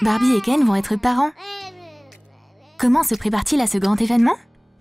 Barbie et Ken vont être parents. Comment se prépare-t-il à ce grand événement?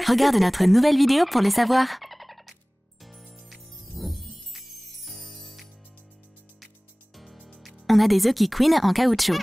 Regarde notre nouvelle vidéo pour le savoir. On a des qui Queen en caoutchouc.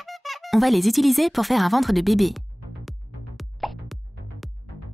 On va les utiliser pour faire un ventre de bébé.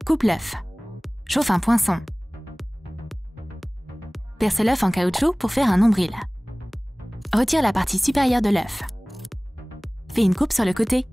Coupe l'œuf. Chauffe un poinçon. Perce l'œuf en caoutchouc pour faire un nombril. Retire la partie supérieure de l'œuf. Fais une coupe sur le côté.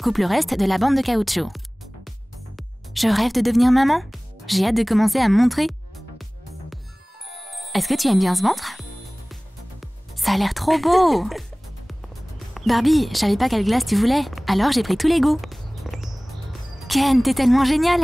Coupe le reste de la bande de caoutchouc. Je rêve de devenir maman. J'ai hâte de commencer à me montrer. Est-ce que tu aimes bien ce ventre? Ça a l'air trop beau Barbie, je savais pas quelle glace tu voulais, alors j'ai pris tous les goûts. Ken, t'es tellement génial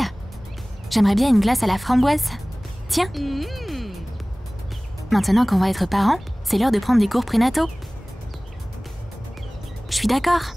J'aimerais bien une glace à la framboise. Tiens Maintenant qu'on va être parents, c'est l'heure de prendre des cours prénataux. D'accord.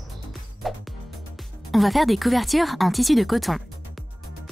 On va faire des couvertures en tissu de coton.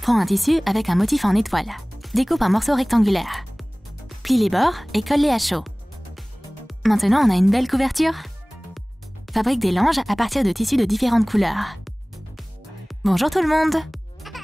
Prends un tissu avec un motif en étoile. Découpe un morceau rectangulaire. Plie les bords et colle-les à chaud. Maintenant, on a une belle couverture. Fabrique des langes à partir de tissus de différentes couleurs. Bonjour tout le monde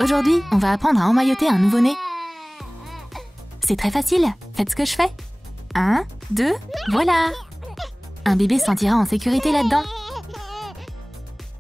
Aujourd'hui, on va apprendre à emmailloter un nouveau-né. C'est très facile, faites ce que je fais. Un, deux, voilà Un bébé se sentira en sécurité là-dedans.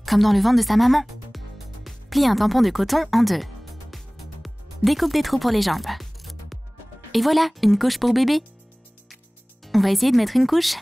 Comme dans le ventre de sa maman. Plie un tampon de coton en deux. Découpe des trous pour les jambes. Et voilà, une couche pour bébé. On va essayer de mettre une couche.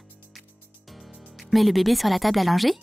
Mets le bébé sur la table allongée.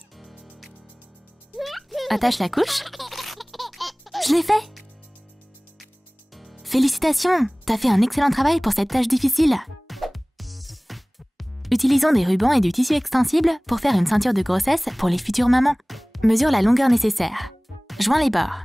Attache la couche. Je l'ai fait Félicitations T'as fait un excellent travail pour cette tâche difficile. Utilisons des rubans et du tissu extensible pour faire une ceinture de grossesse pour les futures mamans. Mesure la longueur nécessaire. Joins les bords.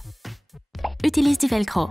Utilise du velcro.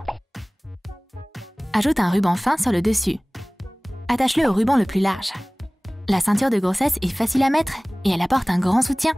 Ajoute un ruban fin sur le dessus. Attache-le au ruban le plus large. La ceinture de grossesse est facile à mettre et elle apporte un grand soutien.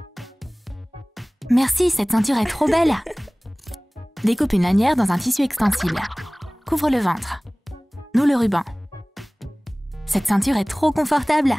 Merci, cette ceinture est trop belle Découpe une lanière dans un tissu extensible. Couvre le ventre. Noue le ruban. Cette ceinture est trop confortable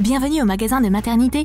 Bienvenue au magasin de maternité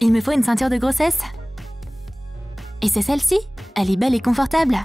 Il me faut une ceinture de grossesse? Et c'est celle-ci. Elle est belle et confortable.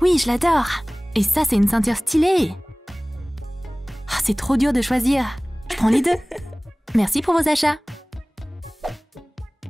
Oui, je l'adore. Et ça, c'est une ceinture stylée. Oh, C'est trop dur de choisir. Je prends les deux. Merci pour vos achats.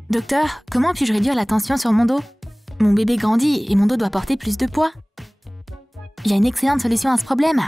Docteur, comment puis-je réduire la tension sur mon dos? Mon bébé grandit et mon dos doit porter plus de poids. Il y a une excellente solution à ce problème.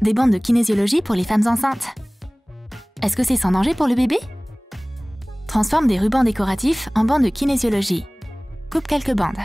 Des bandes de kinésiologie pour les femmes enceintes. Est-ce que c'est sans danger pour le bébé? Transforme des rubans décoratifs en bandes de kinésiologie. Coupe quelques bandes.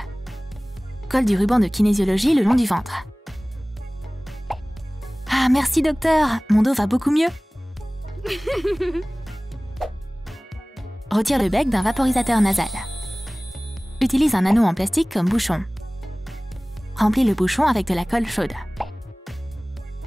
Colle du ruban de kinésiologie le long du ventre. Ah, merci docteur, mon dos va beaucoup mieux. Retire le bec d'un vaporisateur nasal. Utilise un anneau en plastique comme bouchon. Remplis le bouchon avec de la colle chaude.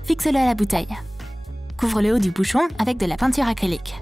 Fixe-le à la bouteille. Couvre le haut du bouchon avec de la peinture acrylique.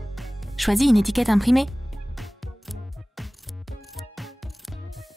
Choisis une étiquette imprimée.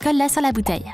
Colle-la sur la bouteille.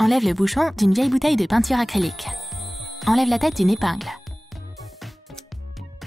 Enlève le bouchon d'une vieille bouteille de peinture acrylique. Enlève la tête d'une épingle.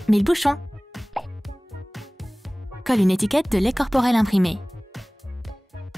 Mets le bouchon colle une étiquette de lait corporel imprimé.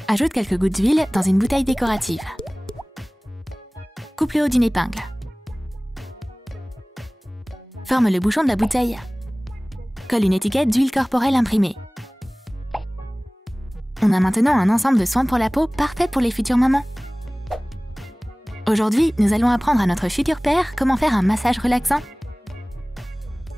Ajoute quelques gouttes d'huile dans une bouteille décorative. Coupe le haut d'une épingle. Forme le bouchon de la bouteille. Colle une étiquette d'huile corporelle imprimée. On a maintenant un ensemble de soins pour la peau parfait pour les futures mamans. Aujourd'hui, nous allons apprendre à notre futur père comment faire un massage relaxant.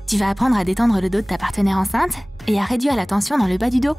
Tu vas apprendre à détendre le dos de ta partenaire enceinte et à réduire la tension dans le bas du dos.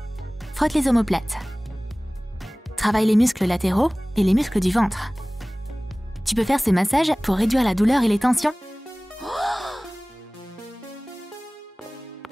Frotte les omoplates. Travaille les muscles latéraux et les muscles du ventre. Tu peux faire ces massages pour réduire la douleur et les tensions.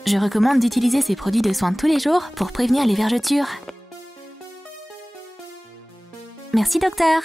Je recommande d'utiliser ces produits de soins tous les jours pour prévenir les vergetures. Merci docteur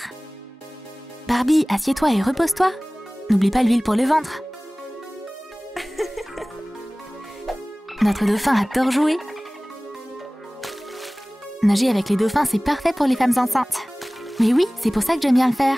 Barbie, assieds-toi et repose-toi. N'oublie pas l'huile pour le ventre. Notre dauphin adore jouer. Nager avec les dauphins, c'est parfait pour les femmes enceintes. Mais oui, c'est pour ça que j'aime bien le faire.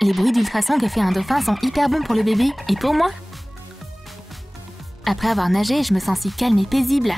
Les bruits d'ultrasons que fait un dauphin sont hyper bons pour le bébé et pour moi. Après avoir nagé, je me sens si calme et paisible.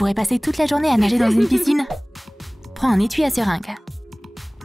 pourrais passer toute la journée à nager dans une piscine. Prends un étui à seringue.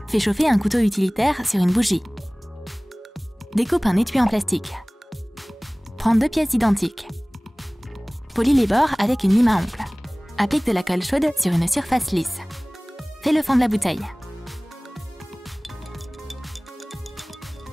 Fais chauffer un couteau utilitaire sur une bougie. Découpe un étui en plastique. Prends deux pièces identiques. Polis les bords avec une lime à ongles. Applique de la colle chaude sur une surface lisse. Fais le fond de la bouteille.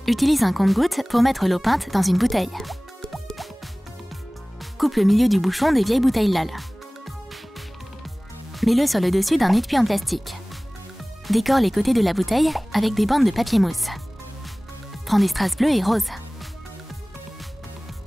Utilise un compte-gouttes pour mettre l'eau peinte dans une bouteille. Coupe le milieu du bouchon des vieilles bouteilles LOL. Mets-le sur le dessus d'un étui en plastique. Décore les côtés de la bouteille avec des bandes de papier mousse. Prends des strass bleues et roses.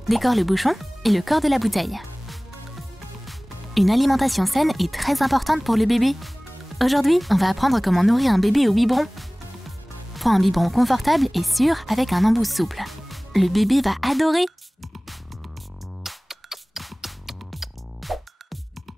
Décore le bouchon et le corps de la bouteille. Une alimentation saine est très importante pour le bébé. Aujourd'hui, on va apprendre comment nourrir un bébé au biberon. Prends un biberon confortable et sûr avec un embout souple. Le bébé va adorer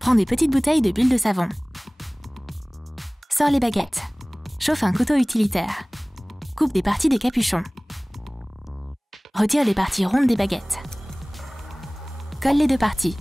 Prends des petites bouteilles de bulles de savon. Sors les baguettes. Chauffe un couteau utilitaire. Coupe des parties des capuchons. Retire les parties rondes des baguettes. Colle les deux parties.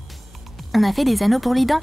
On a fait des anneaux pour les dents.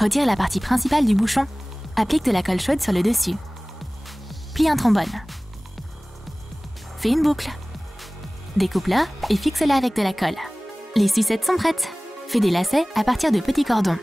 Retire la partie principale du bouchon. Applique de la colle chaude sur le dessus. Plie un trombone. Fais une boucle. Découpe-la et fixe-la avec de la colle. Les sucettes sont prêtes. Fais des lacets à partir de petits cordons.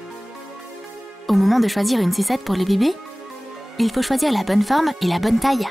Au moment de choisir une sucette pour le bébé, il faut choisir la bonne forme et la bonne taille.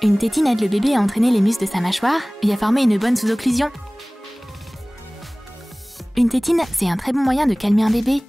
Une tétine aide le bébé à entraîner les muscles de sa mâchoire et à former une bonne sous-occlusion. Une tétine, c'est un très bon moyen de calmer un bébé.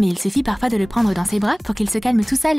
Mais il suffit parfois de le prendre dans ses bras pour qu'il se calme tout seul.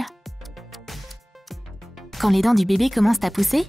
Quand les dents du bébé commencent à pousser,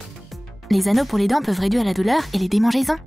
les anneaux pour les dents peuvent réduire la douleur et les démangeaisons.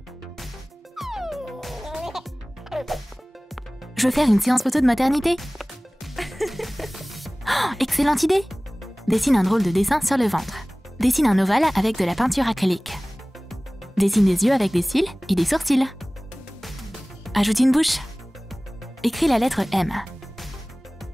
Je veux faire une séance photo de maternité. Oh, excellente idée Dessine un drôle de dessin sur le ventre. Dessine un ovale avec de la peinture acrylique. Dessine des yeux avec des cils et des sourcils. Ajoute une bouche. Écris la lettre M.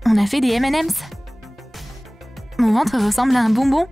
On a fait des M&M's. Mon ventre ressemble à un bonbon.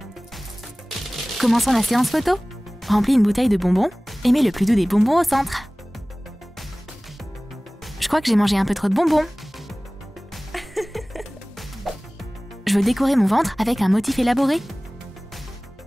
Commençons la séance photo. Remplis une bouteille de bonbons et mets le plus doux des bonbons au centre. Que j'ai mangé un peu trop de bonbons. Je veux décorer mon ventre avec un motif élaboré.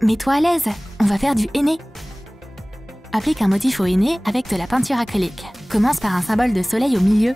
Mets-toi à l'aise, on va faire du henné. Applique un motif au henné avec de la peinture acrylique. Commence par un symbole de soleil au milieu.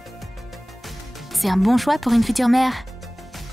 C'est un bon choix pour une future mère.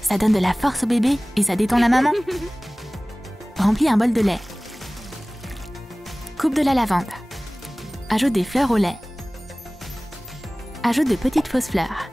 Ça donne de la force au bébé et ça détend la maman. Remplis un bol de lait. Coupe de la lavande. Ajoute des fleurs au lait. Ajoute de petites fausses fleurs.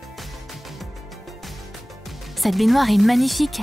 Cette baignoire est magnifique.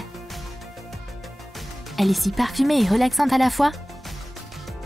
Elle est si parfumée et relaxante à la fois.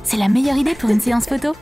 C'est la meilleure idée pour une séance photo.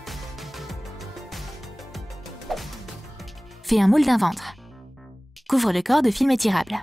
Fais un moule d'un ventre. Couvre le corps de film étirable.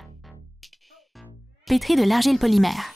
Pétris de l'argile polymère.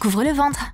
Couvre le ventre.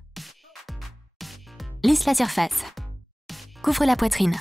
Lisse la surface. Couvre la poitrine.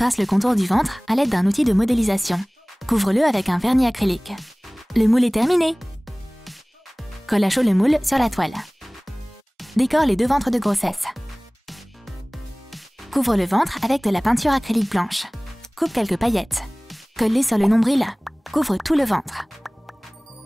Trace le contour du ventre à l'aide d'un outil de modélisation. Couvre-le avec un vernis acrylique. Le moule est terminé. Colle à chaud le moule sur la toile. Décore les deux ventres de grossesse. Couvre le ventre avec de la peinture acrylique blanche. Coupe quelques paillettes. Colle-les sur le nombril. Couvre tout le ventre.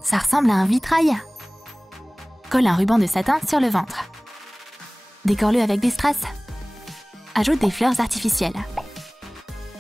Ça ressemble à un vitrail. Colle un ruban de satin sur le ventre. Décore-le avec des strass. Ajoute des fleurs artificielles.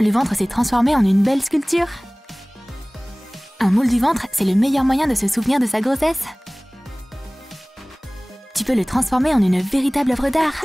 Le ventre s'est transformé en une belle sculpture. Un moule du ventre, c'est le meilleur moyen de se souvenir de sa grossesse. Tu peux le transformer en une véritable œuvre d'art.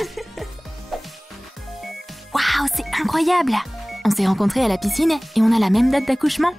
Waouh, c'est incroyable On s'est rencontrés à la piscine et on a la même date d'accouchement.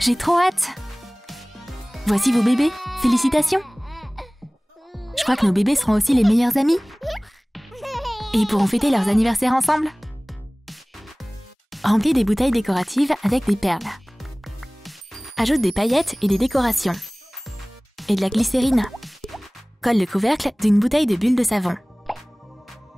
J'ai trop hâte Voici vos bébés, félicitations Je crois que nos bébés seront aussi les meilleurs amis. Et ils pourront fêter leurs anniversaires ensemble. Remplis des bouteilles décoratives avec des perles. Ajoute des paillettes et des décorations. Et de la glycérine. Colle le couvercle d'une bouteille de bulles de savon.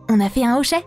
On a fait un hochet.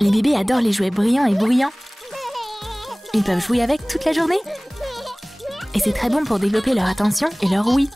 Les bébés adorent les jouets brillants et bruyants. Ils peuvent jouer avec toute la journée. Et c'est très bon pour développer leur attention et leur oui.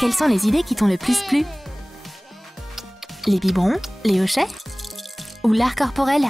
Quelles sont les idées qui t'ont le plus plu? Les biberons Les hochets Ou l'art corporel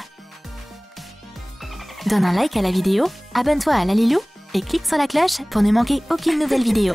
Donne un like à la vidéo, abonne-toi à la Lilou et clique sur la cloche pour ne manquer aucune nouvelle vidéo.